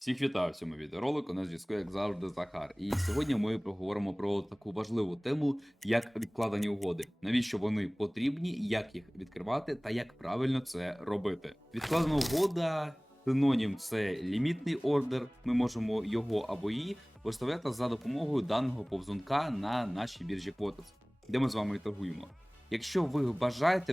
Всіх вітаю в цьому відеоролику. На зв'язку, як завжди, Захар. І сьогодні ми поговоримо про таку важливу тему, як відкладені угоди. Навіщо вони потрібні, як їх відкривати та як правильно це робити. Відкладена угода. Синонім це лімітний ордер. Ми можемо його або її виставляти за допомогою даного повзунка на нашій біржі Quotas, де ми з вами торгуємо. Якщо ви бажаєте,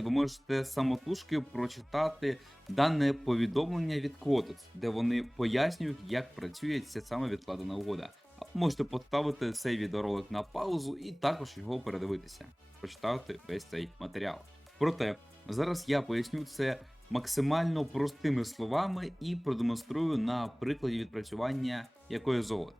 ви можете самотужки прочитати дане повідомлення від Quotas, де вони пояснюють, як працює ця саме відкладена угода. Можете поставити цей відеоролик на паузу і також його передивитися, прочитати весь цей матеріал. Проте зараз я поясню це максимально простими словами і продемонструю на прикладі відпрацювання якої золота.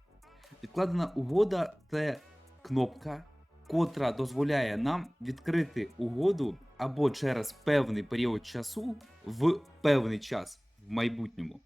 Відкладена угода це кнопка, котра дозволяє нам відкрити угоду або через певний період часу в певний час в майбутньому,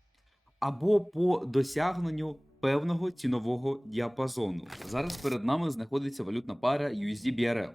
або по досягненню певного цінового діапазону. Зараз перед нами знаходиться валютна пара USD BRL.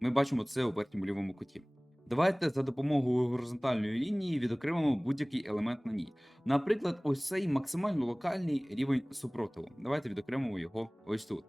Ми бачимо це у верхньому лівому куті. Давайте за допомогою горизонтальної лінії відокремимо будь-який елемент на ній. Наприклад, ось цей максимально локальний рівень супротиву. Давайте відокремимо його ось тут.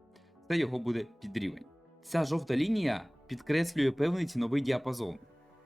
Це його буде підрівень. Ця жовта лінія підкреслює певний ціновий діапазон.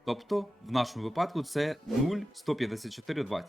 Тобто, в нашому випадку це 0,154,20.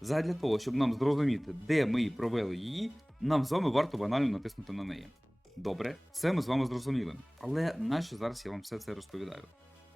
Задля того, щоб нам зрозуміти, де ми провели її, нам з вами варто банально натиснути на неї. Добре, це ми з вами зрозуміли. Але нащо зараз я вам все це розповідаю?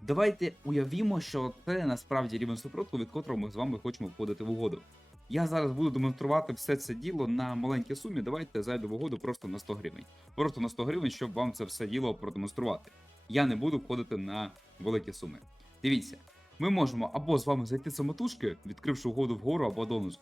Давайте уявімо, що це насправді рівень супротиву, від котрого ми з вами хочемо входити в угоду. Я зараз буду демонструвати все це діло на маленькій сумі. Давайте зайду в угоду просто на 100 гривень. Просто на 100 гривень, щоб вам це все діло продемонструвати. Я не буду входити на великі суми. Дивіться, ми можемо або з вами зайти самотужки, відкривши угоду вгору або донизу,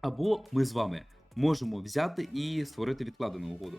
або ми з вами можемо взяти і створити відкладену угоду.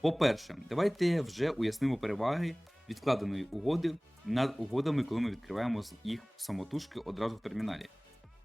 По-перше, давайте вже уяснимо переваги відкладеної угоди над угодами, коли ми відкриваємо їх самотужки одразу в терміналі.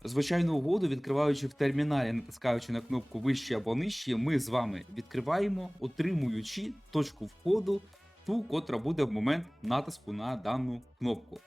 Звичайну угоду, відкриваючи в терміналі, натискаючи на кнопку вище або нижче, ми з вами відкриваємо, отримуючи точку входу, ту, котра буде в момент натиску на дану кнопку.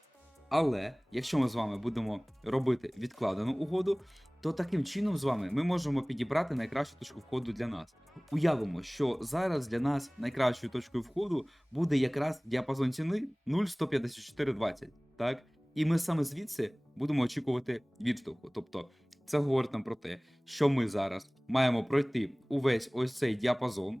Але якщо ми з вами будемо робити відкладену угоду, то таким чином з вами ми можемо підібрати найкращу точку входу для нас. Уявимо, що зараз для нас найкращою точкою входу буде якраз діапазон ціни 0,154,20, так? І ми саме звідси будемо очікувати відштовху. Тобто, це говорить нам про те, що ми зараз маємо пройти увесь ось цей діапазон,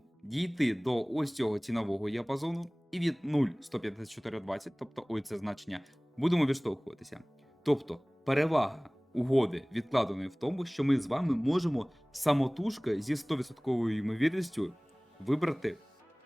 дійти до ось цього цінового діапазону, і від 0,154,20, тобто ось це значення, будемо відштовхуватися. Тобто, перевага угоди відкладеної в тому, що ми з вами можемо самотужки зі 100% ймовірністю вибрати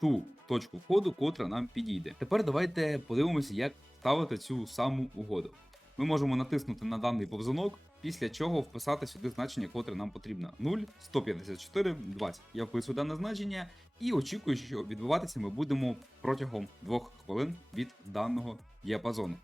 ту точку входу, котра нам підійде. Тепер давайте подивимося, як ставити цю саму угоду. Ми можемо натиснути на даний повзунок, після чого вписати сюди значення, котре нам потрібно. 0,154,20. Я вписую дане значення і очікую, що відбуватися ми будемо протягом 2 хвилин від даного діапазону.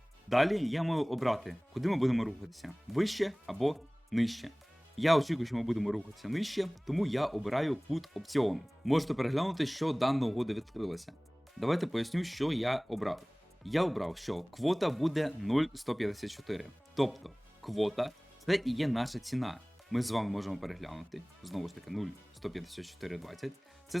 Далі я маю обрати, куди ми будемо рухатися: вище або нижче. Я очікую, що ми будемо рухатися нижче, тому я обираю put опціон. Можете переглянути, що дана угода відкрилася. Давайте поясню, що я обрав. Я обрав, що квота буде 0,154. Тобто квота це і є наша ціна. Ми з вами можемо переглянути. Знову ж таки, 0,154,20. Це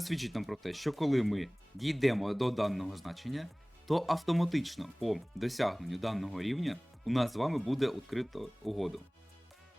свідчить нам про те, що коли ми дійдемо до даного значення, то автоматично по досягненню даного рівня у нас з вами буде відкрито угоду.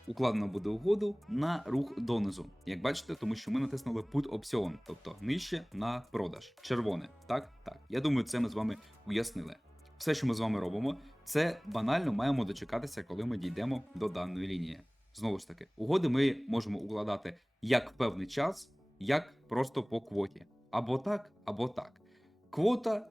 Укладено буде угоду на рух донизу. Як бачите, тому що ми натиснули Put Option, тобто нижче на продаж. Червоне. Так, так. Я думаю, це ми з вами уяснили. Все, що ми з вами робимо, це банально маємо дочекатися, коли ми дійдемо до даної лінії. Знову ж таки, угоди ми можемо укладати як певний час, як просто по квоті. Або так, або так. Квота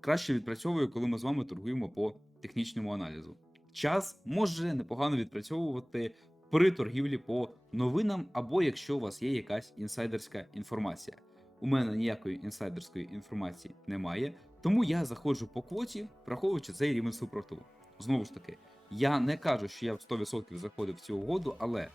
краще відпрацьовує, коли ми з вами торгуємо по технічному аналізу. Час може непогано відпрацьовувати при торгівлі по новинам, або якщо у вас є якась інсайдерська інформація. У мене ніякої інсайдерської інформації немає, тому я заходжу по квоті, враховуючи цей рівень супротиву. Знову ж таки, я не кажу, що я в 100% заходив в цю угоду, але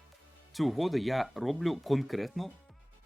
цю угоду я роблю конкретно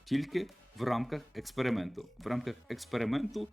тільки в рамках експерименту. В рамках експерименту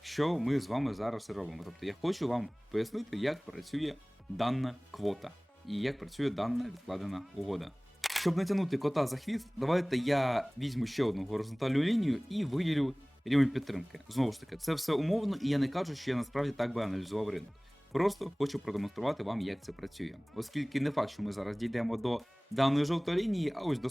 що ми з вами зараз робимо. Тобто я хочу вам пояснити, як працює дана квота і як працює дана відкладена угода. Щоб натягнути кота за хвіст, давайте я візьму ще одну горизонтальну лінію і виділю рівень підтримки. Знову ж таки, це все умовно, і я не кажу, що я насправді так би аналізував ринок. Просто хочу продемонструвати вам, як це працює. Оскільки не факт, що ми зараз дійдемо до даної жовтої лінії, а ось до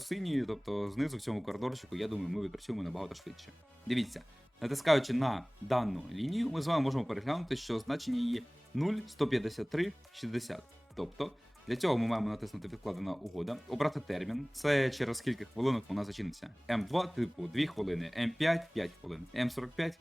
синьої, тобто знизу в цьому коридорчику, я думаю, ми відпрацюємо набагато швидше. Дивіться, натискаючи на дану лінію, ми з вами можемо переглянути, що значення її 0,153,60. Тобто, для цього ми маємо натиснути відкладена угода, обрати термін. Це через скільки хвилинок вона зачиниться. М2, типу 2 хвилини, М5 5 хвилин, М45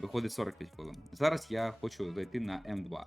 виходить 45 хвилин. Зараз я хочу зайти на М2.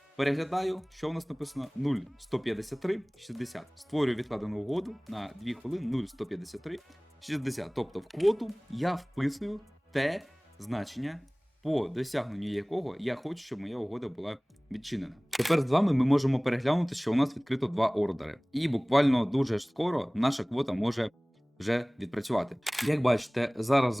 Переглядаю, що у нас написано 0,153, 60. Створюю відкладену угоду на 2 хвилини 0,153, 60. Тобто в квоту я вписую те значення, по досягненню якого я хочу, щоб моя угода була відчинена. Тепер з вами ми можемо переглянути, що у нас відкрито два ордери, і буквально дуже скоро наша квота може вже відпрацювати. Як бачите, зараз з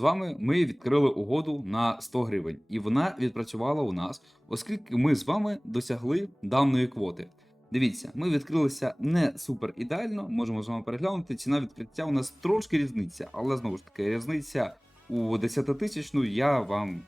вами ми відкрили угоду на 100 гривень, і вона відпрацювала у нас, оскільки ми з вами досягли даної квоти. Дивіться, ми відкрилися не супер ідеально, можемо з вами переглянути. Ціна відкриття у нас трошки різниця, але знову ж таки, різниця у 10 тисячну я вам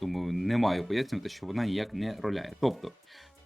думаю не маю пояснювати, що вона ніяк не роляє. Тобто,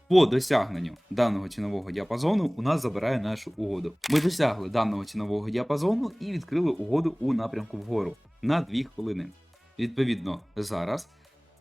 по досягненню даного цінового діапазону у нас забирає нашу угоду. Ми досягли даного цінового діапазону і відкрили угоду у напрямку вгору на 2 хвилини. Відповідно, зараз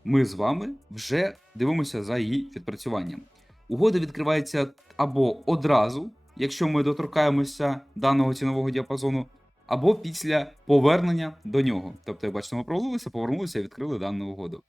ми з вами вже дивимося за її відпрацюванням. Угода відкривається або одразу, якщо ми доторкаємося даного цінового діапазону, або після повернення до нього. Тобто, як бачите, ми провалилися, повернулися і відкрили дану угоду.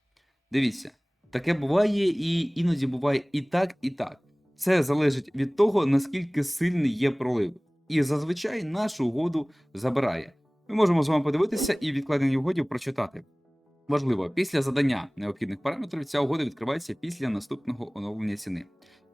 Дивіться, таке буває, і іноді буває і так, і так. Це залежить від того, наскільки сильний є пролив. І зазвичай нашу угоду забирає. Ми можемо з вами подивитися і відкладені угодів прочитати. Важливо, після задання необхідних параметрів ця угода відкривається після наступного оновлення ціни.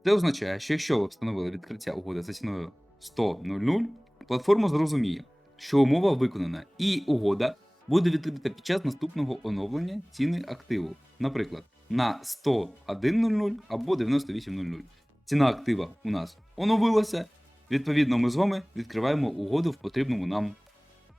Це означає, що якщо ви встановили відкриття угоди за ціною 100.00, платформа зрозуміє, що умова виконана, і угода буде відкрита під час наступного оновлення ціни активу, наприклад, на 101.00 або 98.00. Ціна актива у нас оновилася. Відповідно, ми з вами відкриваємо угоду в потрібному нам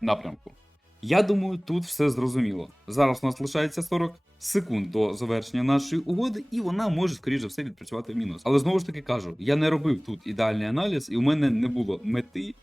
напрямку. Я думаю, тут все зрозуміло. Зараз у нас лишається 40 секунд до завершення нашої угоди, і вона може, скоріш за все, відпрацювати в мінус. Але знову ж таки кажу, я не робив тут ідеальний аналіз, і у мене не було мети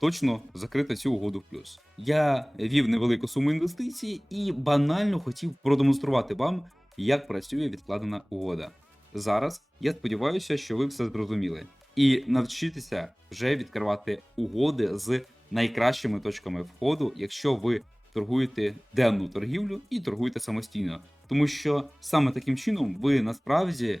точно закрити цю угоду в плюс. Я вів невелику суму інвестицій і банально хотів продемонструвати вам, як працює відкладена угода. Зараз я сподіваюся, що ви все зрозуміли, і навчитеся вже відкривати угоди з найкращими точками входу, якщо ви торгуєте денну торгівлю і торгуєте самостійно, тому що саме таким чином ви насправді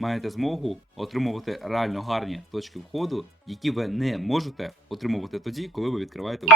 маєте змогу отримувати реально гарні точки входу, які ви не можете отримувати тоді, коли ви відкриваєте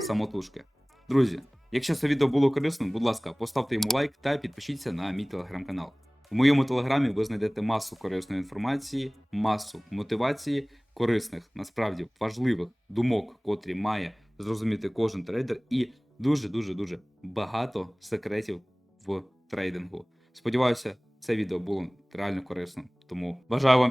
самотужки. Друзі, якщо це відео було корисним, будь ласка, поставте йому лайк та підпишіться на мій телеграм-канал. В моєму телеграмі ви знайдете масу корисної інформації, масу мотивації, корисних, насправді важливих думок, котрі має зрозуміти кожен трейдер, і дуже дуже дуже багато секретів в трейдингу. Сподіваюся, це відео було реально корисним. Тому бажаю вам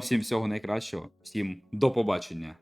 всім всього найкращого, всім до побачення.